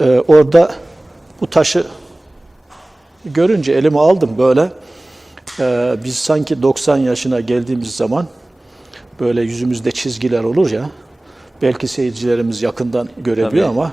e, orada bu taşı görünce elime aldım böyle. E, biz sanki 90 yaşına geldiğimiz zaman böyle yüzümüzde çizgiler olur ya. Belki seyircilerimiz yakından görebiliyor Tabii. ama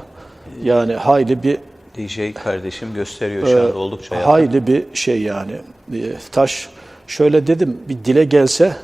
yani hayli bir DJ kardeşim gösteriyor şu anda oldukça yakın. hayli bir şey yani. E, Taş şöyle dedim bir dile gelse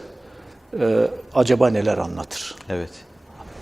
e, acaba neler anlatır? Evet.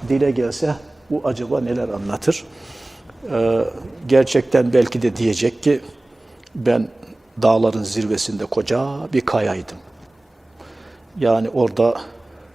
dile gelse bu acaba neler anlatır? Ee, gerçekten belki de diyecek ki ben dağların zirvesinde koca bir kayaydım. Yani orada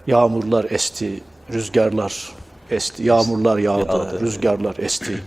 yağmurlar esti, rüzgarlar esti, yağmurlar yağdı, Yağdı. rüzgarlar esti.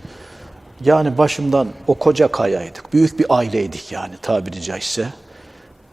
Yani başımdan o koca kayaydık. Büyük bir aileydik yani tabiri caizse.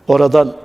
Oradan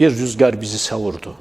bir rüzgar bizi savurdu.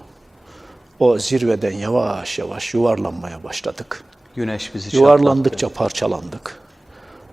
O zirveden yavaş yavaş yuvarlanmaya başladık. Güneş bizi Yuvarlandıkça parçalandık.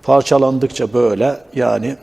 Parçalandıkça böyle yani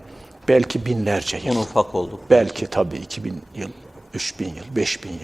belki binlerce yıl. çatlattı. Un ufak olduk. Belki tabii 2000 yıl, 3000 yıl, 5000 yıl.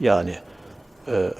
Yani e,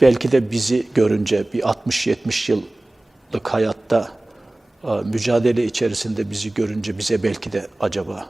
belki de bizi görünce bir 60-70 yıllık hayatta e, mücadele içerisinde bizi görünce bize belki de acaba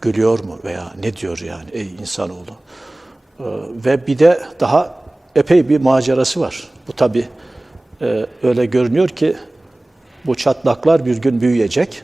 gülüyor mu veya ne diyor yani ey insanoğlu? E, ve bir de daha epey bir macerası var. Bu tabii e, öyle görünüyor ki bu çatlaklar bir gün büyüyecek.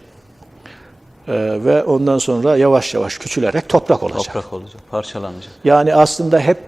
Ee, ve ondan sonra yavaş yavaş küçülerek toprak olacak. Toprak olacak, parçalanacak. Yani aslında hep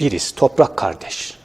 biriz, toprak kardeş.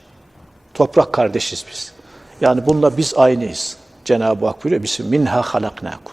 Toprak kardeşiz biz. Yani bununla biz aynıyız. Cenab-ı Hak buyuruyor, bizim minha halaknakum.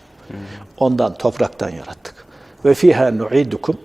Ondan, topraktan yarattık. Ve fiha nu'idukum.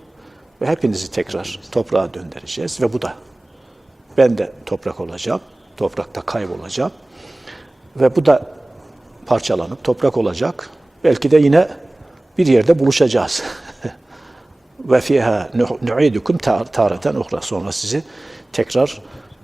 Ve hepinizi tekrar toprağa döndüreceğiz. Ve bu da, ben de toprak olacağım, toprakta kaybolacağım. Ve bu da parçalanıp toprak olacak. Belki de yine bir yerde buluşacağız. Ve fiha nu'idukum tareten uhra. Sonra sizi tekrar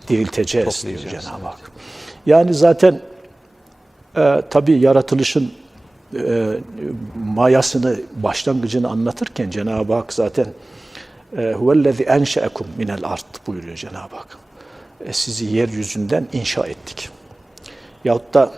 dirilteceğiz diyor Cenab-ı Hak. Yani zaten e, tabii yaratılışın e, mayasını, başlangıcını anlatırken Cenab-ı Hak zaten e, huvellezî enşe'ekum minel ard buyuruyor Cenab-ı Hak. E, sizi yeryüzünden inşa ettik. Yahut da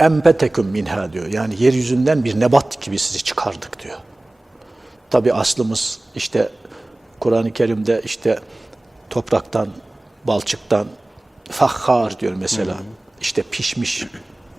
embeteküm minha diyor. Yani yeryüzünden bir nebat gibi sizi çıkardık diyor. Tabi aslımız işte Kur'an-ı Kerim'de işte topraktan, balçıktan, fahhar diyor mesela. İşte pişmiş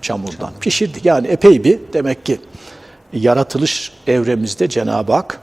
çamurdan. Pişirdik yani epey bir demek ki yaratılış evremizde Cenab-ı Hak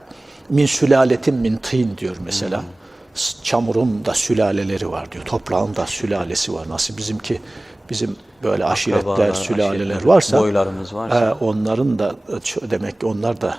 min sülaletin min tîn diyor mesela. S- Çamurun da sülaleleri var diyor. Toprağın da sülalesi var. Nasıl bizimki bizim böyle aşiretler, Akrabalar, sülaleler aşiretler, varsa boylarımız varsa. e, onların da e, demek ki onlar da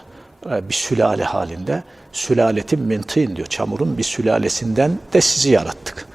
e, bir sülale halinde sülaletin min tîn diyor. Çamurun bir sülalesinden de sizi yarattık.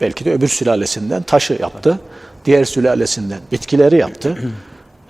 Belki de öbür sülalesinden taşı yaptı. Diğer sülalesinden bitkileri yaptı.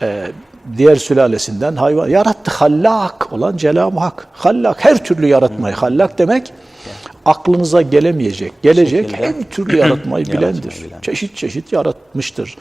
Ee, diğer sülalesinden hayvan yarattı. Hallak olan Cenab-ı Hak. Hallak her türlü yaratmayı. Hallak demek aklınıza gelemeyecek, gelecek Şekilde. her türlü yaratmayı bilendir. bilen. Çeşit çeşit yaratmıştır.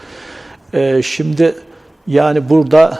Ee, şimdi yani burada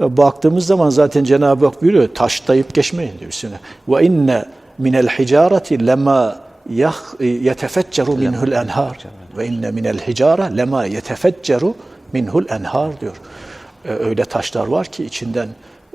e, baktığımız zaman zaten Cenab-ı Hak buyuruyor taşlayıp geçmeyin diyor üstüne. Ve inne minel hicareti lema yah- yetefecceru minhul enhar. Ve inne minel hicara lema yetefecceru minhul enhar diyor. Ee, öyle taşlar var ki içinden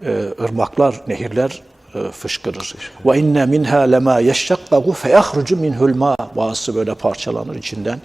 e, ırmaklar, nehirler e, fışkırır. Ve inne minha lema yeşşakkahu feyahrucu minhul ma. Bazısı böyle parçalanır içinden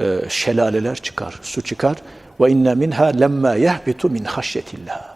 e, şelaleler çıkar, su çıkar. Ve inne minha lemma yehbitu min haşyetillah.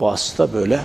Bazısı da böyle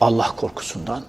Allah korkusundan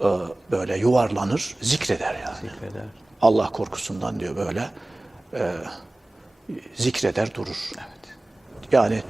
e, böyle yuvarlanır, zikreder yani. Zikreder. Allah korkusundan diyor böyle e, zikreder durur. Yani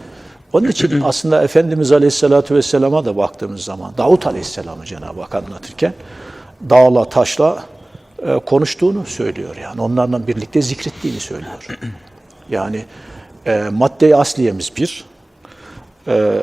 onun için aslında Efendimiz Aleyhisselatü Vesselam'a da baktığımız zaman Davut Aleyhisselam'ı Cenab-ı Hak anlatırken dağla taşla e, konuştuğunu söylüyor yani. Onlarla birlikte zikrettiğini söylüyor. Yani e, madde-i asliyemiz bir e,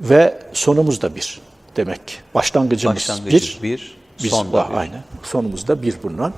ve sonumuz da bir demek. Başlangıcımız Başlangıcı bir, bir, biz son da bir. aynı. Sonumuz da bir bundan.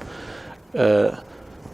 Ee,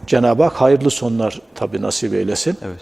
Cenab-ı Hak hayırlı sonlar tabi nasip eylesin. Evet.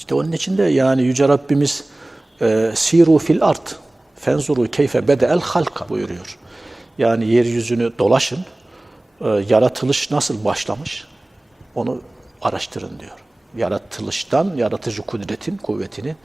İşte onun için de yani Yüce Rabbimiz e, siru fil art fenzuru keyfe bede'el halka buyuruyor. Yani yeryüzünü dolaşın, e, yaratılış nasıl başlamış onu araştırın diyor. yaratılıştan, yaratıcı kudretin, kuvvetini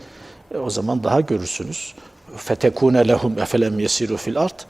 e, o zaman daha görürsünüz. Fetekune lehum efelem yesiru fil art.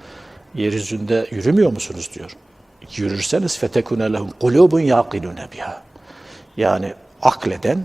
Yeryüzünde yürümüyor musunuz diyor. Yürürseniz fetekune lehum kulubun yaqilune biha. Yani akleden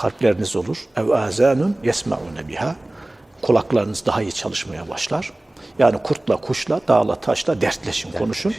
kalpleriniz olur. Ev azanun yesmaune biha. Kulaklarınız daha iyi çalışmaya başlar. Yani kurtla, kuşla, dağla, taşla dertleşin, konuşun.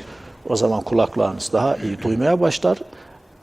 O zaman kulaklarınız daha iyi duymaya başlar.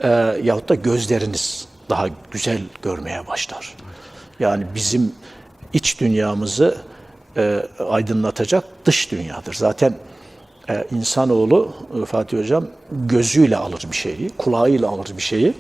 Ee, yahut da gözleriniz daha güzel görmeye başlar. Yani bizim iç dünyamızı e, aydınlatacak dış dünyadır. Zaten e, insanoğlu e, Fatih Hocam gözüyle alır bir şeyi, kulağıyla alır bir şeyi.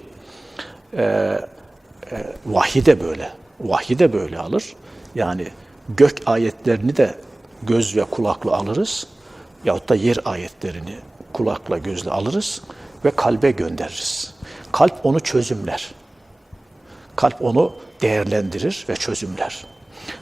Vahyi de böyle. Vahyi de böyle alır. Yani gök ayetlerini de göz ve kulakla alırız. Yahut da yer ayetlerini kulakla gözle alırız ve kalbe göndeririz. Kalp onu çözümler. Kalp onu değerlendirir ve çözümler.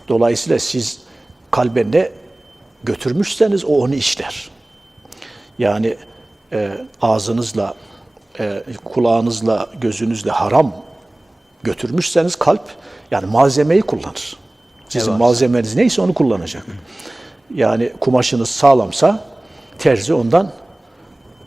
Dolayısıyla siz kalbe ne götürmüşseniz o onu işler. Yani e, ağzınızla, e, kulağınızla, gözünüzle haram götürmüşseniz kalp yani malzemeyi kullanır. Sizin Evet. malzemeniz neyse onu kullanacak. Yani kumaşınız sağlamsa terzi ondan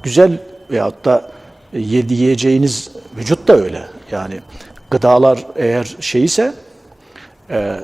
güzel veyahut da yedi yiyeceğiniz vücut da öyle. Yani gıdalar eğer şey ise e,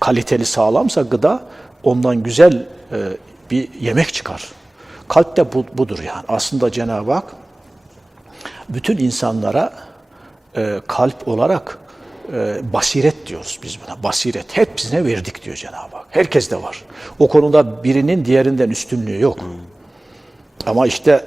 kaliteli sağlamsa gıda ondan güzel e, bir yemek çıkar. Kalp de bu, budur yani. Aslında Cenab-ı Hak bütün insanlara e, kalp olarak e, basiret diyoruz biz buna. Basiret hepsine verdik diyor Cenab-ı Hak. Herkes de var. O konuda birinin diğerinden üstünlüğü yok. Ama işte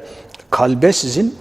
kalbe sizin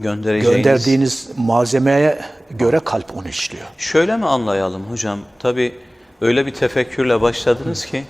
Göndereceğiniz. gönderdiğiniz malzemeye göre kalp onu işliyor. Şöyle mi anlayalım hocam? Tabii öyle bir tefekkürle başladınız ki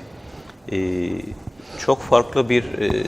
e, çok farklı bir e,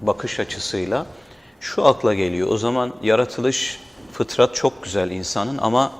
bakış açısıyla şu akla geliyor. O zaman yaratılış, fıtrat çok güzel insanın ama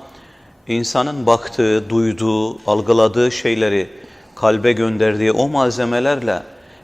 insanın baktığı, duyduğu, algıladığı şeyleri kalbe gönderdiği o malzemelerle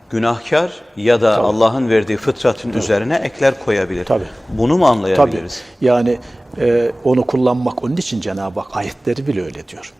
günahkar ya da Allah'ın verdiği fıtratın üzerine ekler koyabilir. Tabii. Bunu mu Tabii. anlayabiliriz? Yani e, onu kullanmak onun için Cenab-ı Hak ayetleri bile öyle diyor.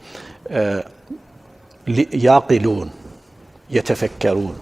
E, yaqilun, yetefekkerun.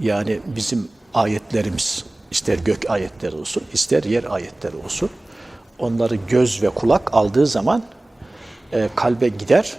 Yani bizim ayetlerimiz, ister gök ayetleri olsun, ister yer ayetleri olsun, onları göz ve kulak aldığı zaman e, kalbe gider.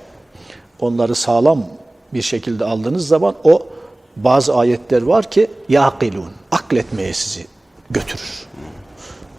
Onları sağlam bir şekilde aldığınız zaman o bazı ayetler var ki yaqilun, akletmeye sizi götürür.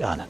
Yani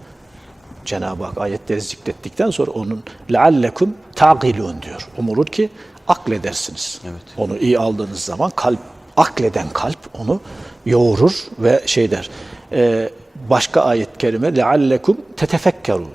Cenab-ı Hak ayetleri zikrettikten sonra onun leallekum taqilun diyor. Umulur ki akledersiniz. Evet. Onu iyi aldığınız zaman kalp akleden kalp onu yoğurur ve şey der. Ee, başka ayet-i kerime leallekum tetefekkerun.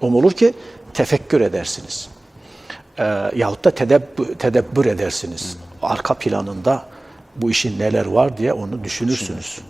Umulur ki tefekkür edersiniz. Ee, yahut da tedebbür, tedebbür edersiniz. Arka planında bu işin neler var diye onu düşünürsünüz.